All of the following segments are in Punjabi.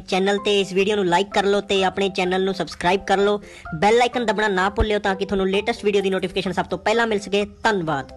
ਚੈਨਲ ਤੇ ਇਸ ਵੀਡੀਓ ਨੂੰ ਲਾਈਕ ਕਰ ਲਓ ਤੇ ਆਪਣੇ ਚੈਨਲ ਨੂੰ ਸਬਸਕ੍ਰਾਈਬ ਕਰ ਲਓ। ਬੈਲ ਆਈਕਨ ਦਬਣਾ ਨਾ ਭੁੱਲਿਓ ਤਾਂ ਕਿ ਤੁਹਾਨੂੰ ਲੇਟੈਸਟ ਵੀਡੀਓ ਦੀ ਨੋਟੀਫਿਕੇਸ਼ਨ ਸਭ ਤੋਂ ਪਹਿਲਾਂ ਮਿਲ ਸਕੇ। ਧੰਨਵਾਦ।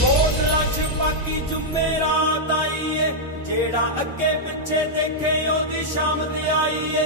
ਕੋਟ ਜਿਹੜਾ ਅੱਗੇ ਪਿੱਛੇ ਦੇਖੇ, ਉਹਦੀ ਸ਼ਾਮ ਤੇ ਆਈ ਏ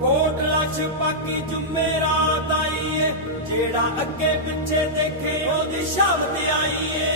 ਕੋਟ ਲੱਛ ਪਾਕੀ ਜੁਮੇਰਾਤ ਆਈ ਏ ਜਿਹੜਾ ਅੱਗੇ ਪਿੱਛੇ ਦੇਖੇ, ਉਹਦੀ ਸ਼ਾਮ ਤੇ ਆਈ ਏ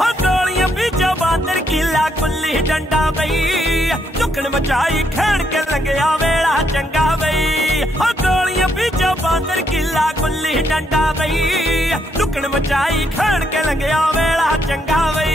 ਹੋ ਗੋਲੀਆਂ ਵਿੱਚੋਂ ਬਾਦਰ, ਕਿਲਾ ਕੁੱਲੀ ਡੰਡਾ ਬਈ। ਲੁਕਣ ਮਚਾਈ ਖੇੜ ਕੇ ਲੰਗਿਆ ਵੇਲਾ ਚੰਗਾ ਬਈ। ਹੋ ਗੋਲੀਆਂ ਵਿੱਚੋਂ ਬਾਦਰ, ਕਿਲਾ ਕੁੱਲੀ ਡੰਡਾ ਬਈ। ਲੁਕਣ ਮਚਾਈ ਖੇੜ ਕੇ ਲੰਗਿਆ ਵੇਲਾ ਚੰਗਾ ਬਈ।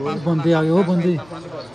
ਉਹ ਬੰਦੇ ਆ ਗਏ ਉਹ ਬੰਦੇ।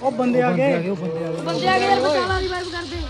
ਉਹ ਬੰਦੇ ਆ ਗਏ। ਉਹ ਬੰਦੇ ਆ ਗਏ। ਬੰਦੇ ਆ ਗਏ ਯਾਰ ਬਚਾਲਾ ਰਿਵਾਈਵ ਕਰਦੇ।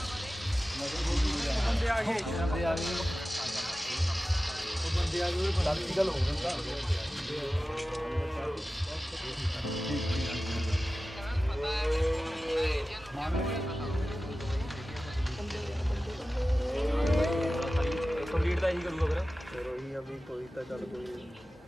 ਕੰਪਲੀਟ ਤਾਂ ਇਹੀ ਕਰੂਗਾ ਫਿਰ। ਉਹੀ ਆ ਵੀ ਕੋਈ ਤਾਂ ਚੱਲ ਕੋਈ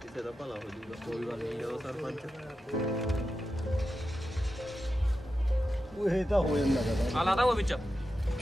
ਕਿਸੇ ਦਾ ਭਲਾ ਹੋ ਜਾਊਗਾ ਕੋਈ ਗੱਲ ਨਹੀਂ ਜਦੋਂ ਸਰਪੰਚ। ਉਹ ਇਹ ਤਾਂ ਹੋ ਜਾਂਦਾ ਕਦਾ। ਆ ਲਾਦਾ ਉਹ ਵਿੱਚ?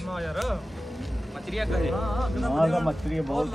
ਨਾ ਯਾਰ। ਮਚਰੀ ਅੱਗ। ਹੈ ਨਾ ਦਾ ਮੱਛਰੀ ਬਹੁਤ ਹੀ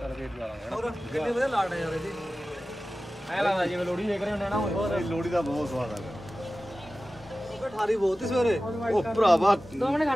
ਚੱਲ ਵੇਟ ਲਾ ਲਾਂਗੇ ਕਿੰਨੇ ਵਧੀਆ ਲਾੜ ਯਾਰ ਇਹਦੀ। ਐ ਲੱਗਦਾ ਜਿਵੇਂ ਲੋੜੀ ਦੇਖ ਰਹੇ ਹੁੰਦੇ ਨਾ ਉਹ। ਲੋੜੀ ਦਾ ਬਹੁਤ ਸਵਾਦ ਆਗਾ ਠਾਰੀ ਬਹੁਤ ਹੀ ਸਵੇਰੇ। ਉਹ ਭਰਾਵਾ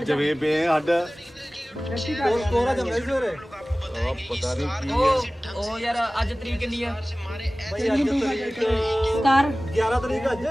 ਜਵੇਂ ਪਏ ਹੱਡ। ਕੋਰਾ ਜੰਮਿਆ ਸੀ ਸਵੇਰੇ? ਆ ਪਤਾ ਨਹੀਂ ਕੀ ਉਹ ਉਹ ਯਾਰ ਅੱਜ ਤਰੀਕ ਕਿੰਨੀ ਆ? ਬਈ ਅੱਜ ਤਰੀਕ ਸਟਾਰ 11 ਤਰੀਕ ਅੱਜ।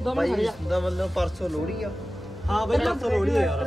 ਦੋ ਮਿੰਟ ਖੜ ਜਾ ਦਾ ਮਤਲਬ ਪਰਸੋਂ ਲੋੜੀ ਆ। ਹਾਂ ਬਈ ਪਰਸੋਂ ਲੋੜੀ ਹੈ ਯਾਰ।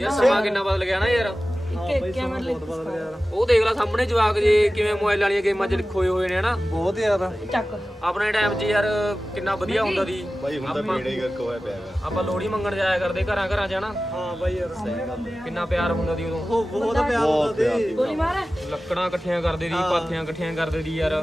ਯਾਰ ਸਮਾਂ ਕਿੰਨਾ ਬਦਲ ਗਿਆ ਨਾ ਯਾਰ। ਇੱਕ ਯਾਰ। ਉਹ ਦੇਖ ਲੈ ਸਾਹਮਣੇ ਜਵਾਕ ਜੇ ਕਿਵੇਂ ਮੋਬਾਈਲ ਵਾਲੀਆਂ ਗੇਮਾਂ 'ਚ ਖੋਏ ਹੋਏ ਨੇ ਹਨਾ ਬਹੁਤ ਯਾਰ। ਚੱਕ। ਆਪਣੇ ਟਾਈਮ 'ਚ ਯਾਰ ਕਿੰਨਾ ਵਧੀਆ ਹੁੰਦਾ ਸੀ। ਬਾਈ ਹੁਣ ਤਾਂ ਮੇੜੇ ਹੀ ਕਰਕੇ ਹੋਇਆ ਪਿਆ ਆਪਾਂ ਲੋਹੜੀ ਮੰਗਣ ਜਾਇਆ ਕਰਦੇ ਘਰਾਂ ਘਰਾਂ 'ਚ ਹਨਾ। ਹਾਂ ਬਈ ਯਾਰ ਸਹੀ ਗੱਲ ਕਿੰਨਾ ਪਿਆਰ ਹੁੰਦਾ ਸੀ ਉਦੋਂ। ਉਹ ਬਹੁਤ ਪਿਆਰ ਹੁੰਦਾ ਸੀ। ਗੋਲੀ ਮਾਰ। ਲੱਕੜਾਂ ਇਕੱਠੀਆਂ ਕਰਦੇ ਸੀ ਪਾਥੀਆਂ ਇਕੱਠੀਆਂ ਕਰਦੇ ਸੀ ਯਾਰ।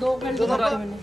ਦੋ ਘੰਟੇ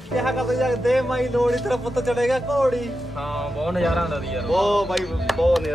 ਕਿਹਾ ਕਰਦੇ ਜਾ ਦੇ ਮਾਈ ਲੋੜੀ ਤੇਰਾ ਪੁੱਤ ਚੜੇਗਾ ਘੋੜੀ। ਹਾਂ ਬਹੁਤ ਨਜ਼ਾਰਾ ਆਉਂਦਾ ਸੀ ਯਾਰ। ਬਹੁਤ ਬਾਈ ਬਹੁਤ ਨੇ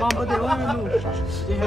ਬੰਬ ਦੇਵਾ ਮੈਨੂੰ।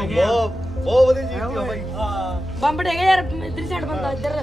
ਬਹੁਤ ਬਹੁਤ ਵਧੀਆ ਚੀਜ਼ ਸੀ ਉਹ ਬਾਈ ਹਾਂ ਬੰਬ ਡੇਗਾ ਯਾਰ ਇਧਰ ਸਾਈਡ ਬੰਦਾ ਇੱਧਰ।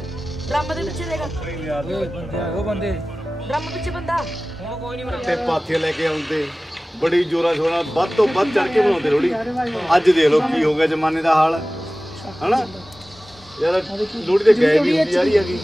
ਡਰਮ ਦੇ ਪਿੱਛੇ ਦੇਗਾ ਓਏ ਬੰਦੇ ਆ ਗਏ ਉਹ ਬੰਦੇ। ਡਰਮ ਪਿੱਛੇ ਬੰਦਾ। ਹੁਣ ਕੋਈ ਨਹੀਂ ਤੇ ਪਾਥੀਆਂ ਲੈ ਕੇ ਆਉਂਦੇ। ਬੜੀ ਜੋਰਾ ਸ਼ੋਰਾ ਵੱਧ ਤੋਂ ਵੱਧ ਚੜ ਕੇ ਬਣਾਉਂਦੇ ਲੋੜੀ ਅੱਜ ਦੇਖ ਲਓ ਕੀ ਹੋ ਗਿਆ ਜ਼ਮਾਨੇ ਦਾ ਹਾਲ। ਹਨਾ? ਯਾਰ ਲੋੜੀ ਤੇ ਗਏ ਵੀ ਹੁੰਦੀ ਆ ਰਹੀ ਹੈਗੀ।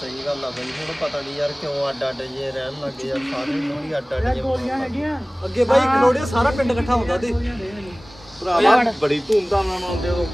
ਸਹੀ ਗੱਲ ਆ ਬਈ ਹੁਣ ਪਤਾ ਨਹੀਂ ਯਾਰ ਕਿਉਂ ਅੱਡ ਅੱਡ ਜੇ ਰਹਿਣ ਲੱਗੇ ਯਾਰ ਸਾਰੇ ਲੋਹੜੀ ਅੱਡ ਅੱਡ ਜੇ ਅੱਗੇ ਬਾਈ ਇੱਕ ਲੋੜੀ ਸਾਰਾ ਪਿੰਡ ਇਕੱਠਾ ਹੁੰਦਾ ਸੀ ਭਰਾਵਾ ਬੜੀ ਧੂਮਧਾਮ ਨਾਲ ਮਨਾਉਂਦੇ ਉਦੋਂ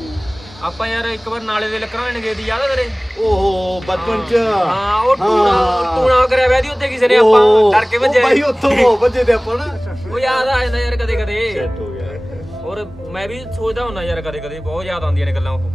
ਆਪਾਂ ਯਾਰ ਇੱਕ ਵਾਰ ਨਾਲੇ ਦੇ ਲੱਕੜਾਂ ਲੈਣ ਗਏ ਸੀ ਯਾਦ ਆ ਤੇਰੇ? ਓਹੋ ਬਚਪਨ ਚ। ਹਾਂ ਉਹ ਟੂਣਾ ਟੂਣਾ ਕਰਿਆ ਵਿਆ ਦੀ ਉੱਤੇ ਕਿਸੇ ਨੇ ਆਪਾਂ ਓਹ, ਡਰ ਕੇ ਉਹ ਭੱਜੇ ਬਾਈ ਉੱਥੋਂ ਹੋ ਭੱਜੇ ਤੇ ਆਪਾਂ ਨਾ। ਉਹ ਯਾਦ ਆ ਜਾਂਦਾ ਯਾਰ ਕਦੇ ਕਦੇ। ਸੈੱਟ ਹੋ ਗਿਆ। ਔਰ ਮੈਂ ਵੀ ਸੋਚਦਾ ਹੁੰਦਾ ਯਾਰ ਕਦੇ ਕਦੇ ਬਹੁਤ ਯਾਦ ਆਉਂਦੀਆਂ ਨੇ ਗੱਲਾਂ ਉਹ।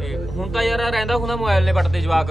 ਤੇ ਹੁਣ ਤਾਂ ਯਾਰ ਰਹਿੰਦਾ ਹੁੰਦਾ ਮੋਬਾਈਲ ਨੇ ਵੱਟਦੇ ਜਵਾਕ।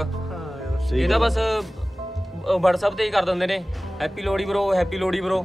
ਇਹਦਾ ਬਸ WhatsApp ਤੇ ਹੀ ਕਰ ਦਿੰਦੇ ਨੇ। Happy Lohri bro happy Lohri bro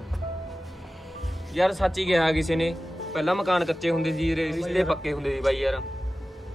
ਯਾਰ ਸੱਚ ਹੀ ਕਿਹਾ ਕਿਸੇ ਨੇ। ਪਹਿਲਾਂ ਮਕਾਨ ਕੱਚੇ ਹੁੰਦੇ ਸੀ ਰਿਸ਼ਤੇ ਪੱਕੇ ਹੁੰਦੇ ਸੀ ਬਾਈ ਯਾਰ।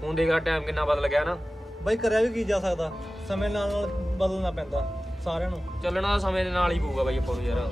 ਹੁਣ ਦੇਖਦਾ ਟਾਈਮ ਕਿੰਨਾ ਬਦਲ ਗਿਆ ਨਾ। ਬਾਈ ਕਰਿਆ ਵੀ ਕੀ ਜਾ ਸਕਦਾ? ਸਮੇਂ ਨਾਲ ਨਾਲ ਬਦਲਣਾ ਪੈਂਦਾ ਸਾਰਿਆਂ ਨੂੰ। ਚੱਲਣਾ ਤਾਂ ਸਮੇਂ ਦੇ ਨਾਲ ਹੀ ਪਊਗਾ ਬਾਈ ਆਪਾਂ ਨੂੰ ਯਾਰ।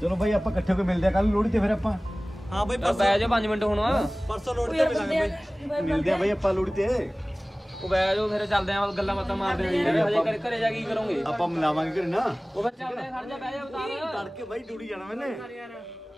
ਚਲੋ ਬਾਈ ਆਪਾਂ ਇਕੱਠੇ ਹੋ ਕੇ ਮਿਲਦੇ ਆ ਕੱਲ ਲੋੜੀ ਤੇ ਫਿਰ ਆਪਾਂ। ਹਾਂ ਬਾਈ ਚੱਲ ਬਹਿ ਜਾ 5 ਮਿੰਟ ਹੁਣ। ਪਰਸੋਂ ਲੋੜੀ ਯਾਰ ਤੇ ਮਿਲਾਂਗੇ ਬਾਈ। ਮਿਲਦੇ ਆ ਬਾਈ ਆਪਾਂ ਲੋੜੀ ਤੇ। ਉਹ ਬਹਿ ਜਾਓ ਫਿਰ ਚੱਲਦੇ ਆਂ ਗੱਲਾਂ ਬਾਤਾਂ ਮਾਰਦੇ ਆਂ ਹਜੇ ਘਰੇ- ਘਰੇ ਜਾ ਕੇ ਕੀ ਕਰੋਗੇ? ਆਪਾਂ ਮਿਲਾਵਾਂਗੇ ਘਰੇ ਨਾ। ਉਹ ਫਿਰ ਚੱਲਦੇ ਖੜ ਜਾ ਬਹਿ ਜਾ ਬਤਾ ਤੜਕੇ ਬਾਈ ਡਿਊਟੀ ਜਾਣਾ ਮੈਨੇ।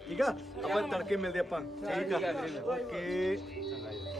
ਠੀਕ ਆ? ਆਪਾਂ ਤੜਕੇ ਮਿਲਦੇ ਆਪਾਂ। ਠੀਕ ਆ? ਓਕੇ।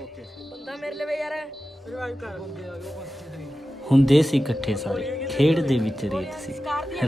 ਓਕੇ। ਬੰਦਾ ਮੇਰੇ ਲਈ ਯਾਰ ਹੁੰਦੇ ਸੀ ਇਕੱਠੇ ਸਾਰੇ। ਖੇਡ ਦੇ ਵਿੱਚ ਰੇਤ ਸੀ।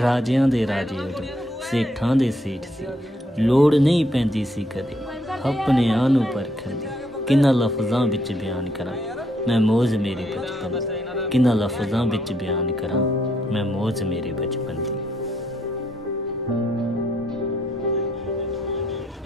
ਰਾਜਿਆਂ ਦੇ ਰਾਜੇ ਉਦੋਂ। ਸੇਠਾਂ ਦੇ ਸੇਠ ਸੀ। ਲੋੜ ਨਹੀਂ ਪੈਂਦੀ ਸੀ ਕਦੇ। ਆਪਣੇ ਆਪ ਨੂੰ ਪਰਖਣ ਦੀ। ਕਿੰਨਾ ਲਫ਼ਜ਼ਾਂ ਵਿੱਚ ਬਿਆਨ ਕਰਾਂ? ਮੈਂ ਮੌਜ ਮੇਰੇ ਬਚਪਨ ਦੀ। ਕਿੰਨਾ ਲਫ਼ਜ਼ਾਂ ਵਿੱਚ ਬਿਆਨ ਕਰਾਂ? ਮੈਂ ਮੌਜ ਮੇਰੇ ਬਚਪਨ ਦੀ।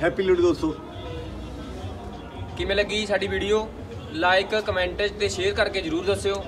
ਹੈਪੀ ਲੋਹੜੀ ਦੋਸਤੋ। ਕਿਵੇਂ ਲੱਗੀ ਸਾਡੀ ਵੀਡੀਓ ਲਾਈਕ ਕਮੈਂਟ ਤੇ ਸ਼ੇਅਰ ਕਰਕੇ ਜਰੂਰ ਦੱਸਿਓ।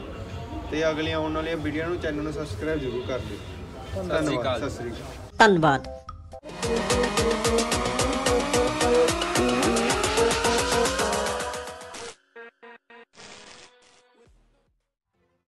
ਤੇ ਅਗਲੀਆਂ ਆਉਣ ਵਾਲੀਆਂ ਵੀਡੀਓ ਨੂੰ ਚੈਨਲ ਨੂੰ ਸਬਸਕ੍ਰਾਈਬ ਜ਼ਰੂਰ ਕਰ ਅਕਾਲ। ਧੰਨਵਾਦ। ਸਤਿ ਸ਼੍ਰੀ ਅਕਾਲ। ਧੰਨਵਾਦ।